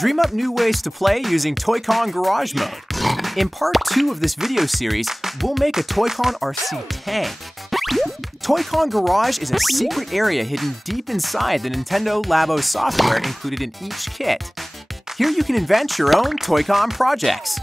Dream up new ways to play using Toy-Con Garage Mode. In part two of this video series, we'll make a Toy-Con RC tank. Toy-Con Garage is a secret area hidden deep inside the Nintendo Labo software included in each kit. Here you can invent your own Toy-Con projects.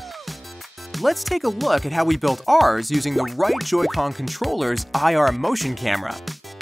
Let's take a look at how we built ours using the right Joy-Con controller's IR motion camera.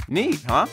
Neat, huh?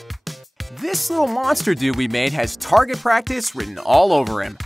This little monster dude we made has target practice written all over him.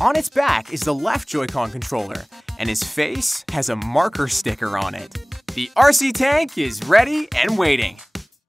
On its back is the left Joy-Con controller, and his face has a marker sticker on it. The RC tank is ready and waiting.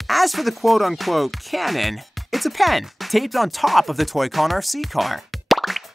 As for the quote-unquote cannon, it's a pen taped on top of the Toy-Con RC car.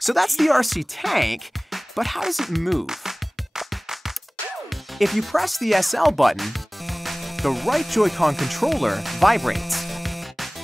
So that's the RC tank, but how does it move? If you press the SL button, the right Joy-Con controller vibrates.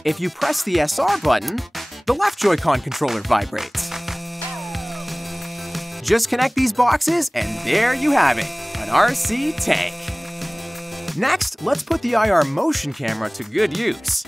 If you press the SR button, the left Joy-Con controller vibrates. Just connect these boxes and there you have it, an RC tank. Next, let's put the IR motion camera to good use.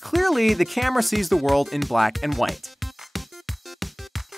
Clearly, the camera sees the world in black and white.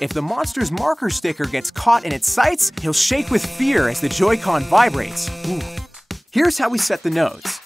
If the monster's marker sticker gets caught in its sights, he'll shake with fear as the Joy-Con vibrates. Ooh. Here's how we set the nodes.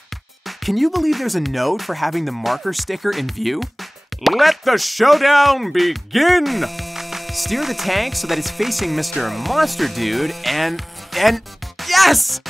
Can you believe there's a node for having the marker sticker in view? Let the showdown begin! Steer the tank so that it's facing Mr. Monster Dude and, and, yes!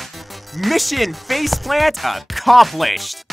Mission faceplant accomplished!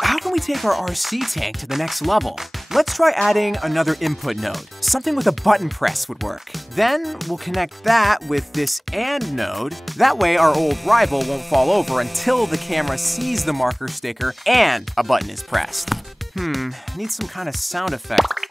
How can we take our RC tank to the next level? Let's try adding another input node. Something with a button press would work. Then we'll connect that with this AND node. That way our old rival won't fall over until the camera sees the marker sticker and a button is pressed. Hmm, need some kind of sound effect.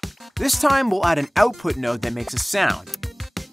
This time we'll add an output node that makes a sound.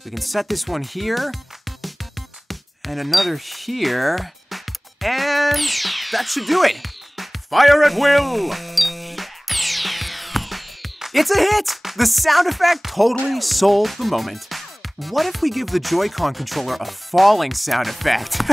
We can set this one here, and another here, and that should do it. Fire at will! It's a hit! The sound effect totally sold the moment. What if we give the Joy-Con controller a falling sound effect?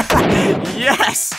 yes!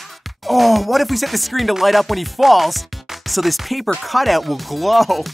Oh, what if we set the screen to light up when he falls, so this paper cutout will glow?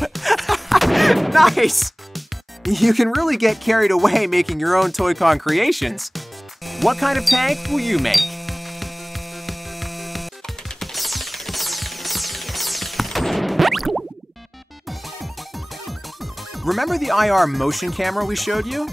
nice! You can really get carried away making your own Toy-Con creations. What kind of tank will you make? Remember the IR motion camera we showed you?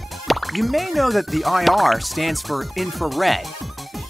You may know that the IR stands for infrared.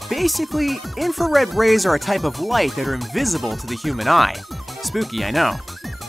Basically, infrared rays are a type of light that are invisible to the human eye. Spooky, I know.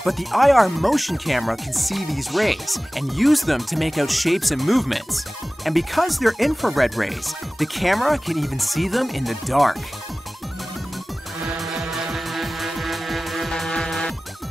But the IR motion camera can see these rays and use them to make out shapes and movements. And because they're infrared rays, the camera can even see them in the dark.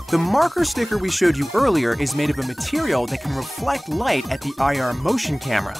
The marker sticker we showed you earlier is made of a material that can reflect light at the IR motion camera.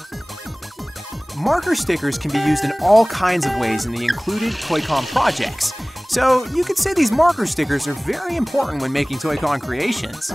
Marker stickers can be used in all kinds of ways in the included Toy-Con projects, so you could say these marker stickers are very important when making Toy-Con creations.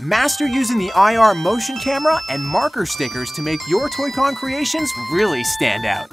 Master using the IR motion camera and marker stickers to make your Toy-Con creations really stand out.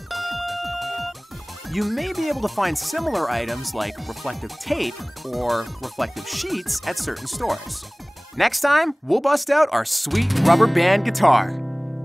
You may be able to find similar items like reflective tape or reflective sheets at certain stores. Next time, we'll bust out our sweet rubber band guitar.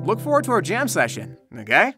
Look forward to our jam session, okay?